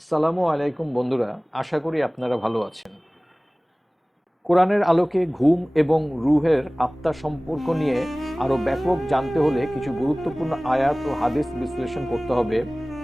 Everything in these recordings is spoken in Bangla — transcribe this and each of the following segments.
আসসালামু আলাইকুম বন্ধুরা, আশা করি আপনারা ভালো আছেন। কোরআনের আলোকে ঘুম এবং রুহের আত্মা সম্পর্ক নিয়ে আরও ব্যাপক জানতে হলে কিছু গুরুত্বপূর্ণ আয়াত ও হাদিস বিশ্লেষণ করতে হবে।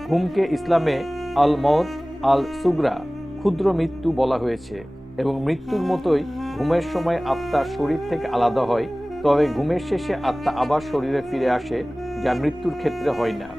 ঘুমকে ইসলামে আল মদ আল সুগরা ক্ষুদ্র মৃত্যু বলা হয়েছে এবং মৃত্যুর মতোই ঘুমের সময় আত্মা শরীর থেকে আলাদা হয়, তবে ঘুমের শেষে আত্মা আবার শরীরে ফিরে আসে, যা মৃত্যুর ক্ষেত্রে হয় না।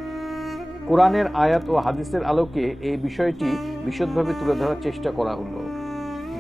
কোরআনের আয়াত ও হাদিসের আলোকে এই বিষয়টি বিশদভাবে তুলে ধরার চেষ্টা করা হলো।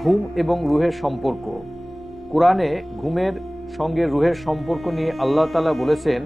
ঘুম এবং রুহের সম্পর্ক। কোরআনে ঘুমের সঙ্গে রুহের সম্পর্ক নিয়ে আল্লাহ তালা বলেছেন,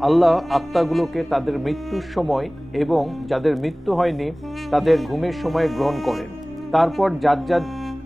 আল্লাহ আত্মাগুলোকে তাদের মৃত্যুর সময় এবং যাদের মৃত্যু হয়নি, তাদের ঘুমের সময় গ্রহণ করেন। তারপর যার যার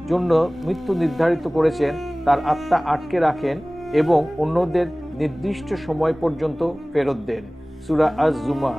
জন্য মৃত্যু নির্ধারিত করেছেন, তার আত্মা আটকে রাখেন এবং অন্যদের নির্দিষ্ট সময় পর্যন্ত ফেরত দেন। সুরা আজ জুমা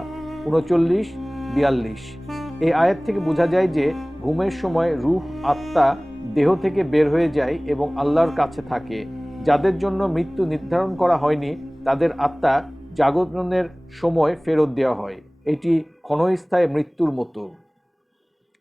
উনচল্লিশ, বিয়াল্লিশ। এই আয়াত থেকে বোঝা যায় যে ঘুমের সময় রূহ, আত্মা দেহ থেকে বের হয়ে যায় এবং আল্লাহর কাছে থাকে। যাদের জন্য মৃত্যু নির্ধারণ করা হয়নি, তাদের আত্মা জাগরণের সময় ফেরত দেওয়া হয়। এটি ক্ষণস্থায়ী মৃত্যুর মতো।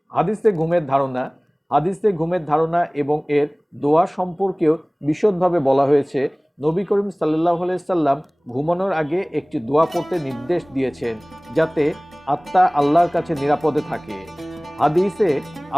হাদিসে ঘুমের ধারণা, হাদিসে ঘুমের ধারণা এবং এর দোয়া সম্পর্কেও বিশদভাবে বলা হয়েছে। নবী করিম সাল্লাহ সাল্লাম ঘুমানোর আগে একটি দোয়া পড়তে নির্দেশ দিয়েছেন যাতে আত্মা আল্লাহর কাছে নিরাপদে থাকে। হাদিসে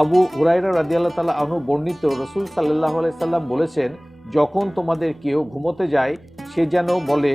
আবু হুরাইরা রাদিয়াল্লাহ তালা আনু বর্ণিত রসুল সাল্লাহ সাল্লাম বলেছেন, যখন তোমাদের কেউ ঘুমোতে যায়, সে যেন বলে,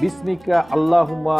বিস্মিকা আল্লাহুমা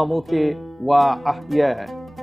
আমতে ওয়া আহিয়া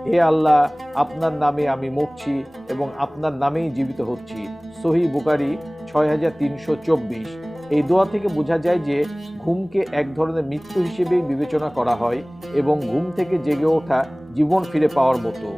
হে আল্লাহ, আপনার নামে আমি মরছি এবং আপনার নামেই জীবিত হচ্ছি। সহি বুকারি ছয় হাজার তিনশো চব্বিশ এই দোয়া থেকে বোঝা যায় যে ঘুমকে এক ধরনের মৃত্যু হিসেবেই বিবেচনা করা হয় এবং ঘুম থেকে জেগে ওঠা জীবন ফিরে পাওয়ার মতো।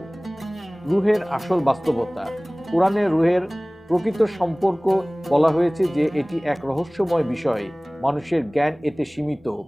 রুহের আসল বাস্তবতা। কোরআনে রুহের প্রকৃত সম্পর্ক বলা হয়েছে যে এটি এক রহস্যময় বিষয়। মানুষের জ্ঞান এতে সীমিত।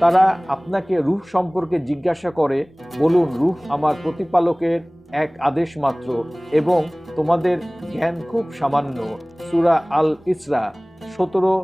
তারা আপনাকে রূহ সম্পর্কে জিজ্ঞাসা করে, বলুন, রূহ আমার প্রতিপালকের এক আদেশ মাত্র এবং তোমাদের জ্ঞান খুব সামান্য। সুরা আল ইসরা সতেরো,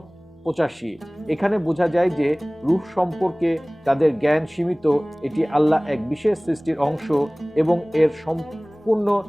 পঁচাশি। এখানে বোঝা যায় যে রূহ সম্পর্কে তাদের জ্ঞান সীমিত, এটি আল্লাহ এক বিশেষ সৃষ্টির অংশ এবং এর সম্পূর্ণ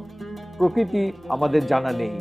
প্রকৃতি আমাদের জানা নেই।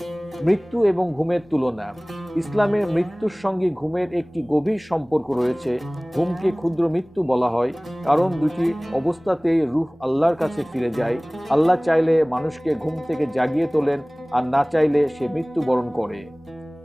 মৃত্যু এবং ঘুমের তুলনা। ইসলামের মৃত্যুর সঙ্গে ঘুমের একটি গভীর সম্পর্ক রয়েছে। ঘুমকে ক্ষুদ্র মৃত্যু বলা হয়, কারণ দুটি অবস্থাতেই রূহ আল্লাহর কাছে ফিরে যায়। আল্লাহ চাইলে মানুষকে ঘুম থেকে জাগিয়ে তোলেন, আর না চাইলে সে মৃত্যুবরণ করে।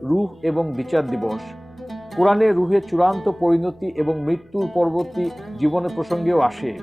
রূহ এবং বিচার দিবস। কোরআনে রুহের চূড়ান্ত পরিণতি এবং মৃত্যুর পরবর্তী জীবনের প্রসঙ্গেও আসে।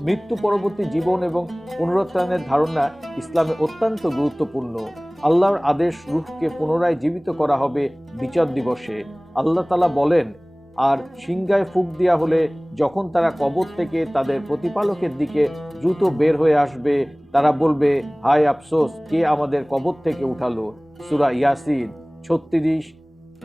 মৃত্যু পরবর্তী জীবন এবং পুনরুত্থানের ধারণা ইসলামে অত্যন্ত গুরুত্বপূর্ণ। আল্লাহর আদেশ রুহকে পুনরায় জীবিত করা হবে বিচার দিবসে। আল্লাহ তালা বলেন, আর সিংগায় ফুক দেওয়া হলে যখন তারা কবর থেকে তাদের প্রতিপালকের দিকে দ্রুত বের হয়ে আসবে, তারা বলবে, হায় আফসোস, কে আমাদের কবর থেকে উঠালো সুরা ইয়াসিন। ছত্রিশ,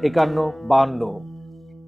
একান্ন বান্ন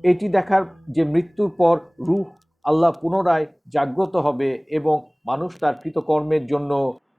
এটি দেখার যে মৃত্যুর পর রূহ আল্লাহ পুনরায় জাগ্রত হবে এবং মানুষ তার কৃতকর্মের জন্য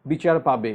বিচার পাবে।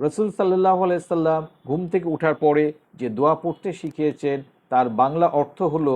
রসুল সাল্লাহ আলাইসাল্লাম ঘুম থেকে ওঠার পরে যে দোয়া পড়তে শিখিয়েছেন, তার বাংলা অর্থ হলো,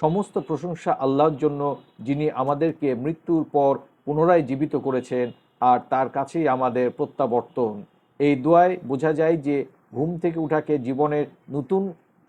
সমস্ত প্রশংসা আল্লাহর জন্য, যিনি আমাদেরকে মৃত্যুর পর পুনরায় জীবিত করেছেন, আর তার কাছেই আমাদের প্রত্যাবর্তন। এই দোয়ায় বোঝা যায় যে ঘুম থেকে উঠাকে জীবনের নতুন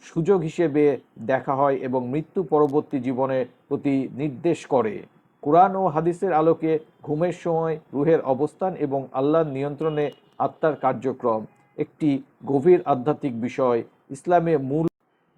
সুযোগ হিসেবে দেখা হয় এবং মৃত্যু পরবর্তী জীবনের প্রতি নির্দেশ করে। কোরআন ও হাদিসের আলোকে ঘুমের সময় রুহের অবস্থান এবং আল্লাহর নিয়ন্ত্রণে আত্মার কার্যক্রম একটি গভীর আধ্যাত্মিক বিষয়। ইসলামে মূল,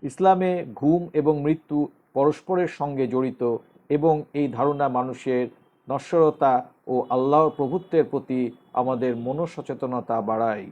ইসলামে ঘুম এবং মৃত্যু পরস্পরের সঙ্গে জড়িত এবং এই ধারণা মানুষের নশ্বরতা ও আল্লাহর প্রভুত্বের প্রতি আমাদের মনসচেতনতা বাড়ায়।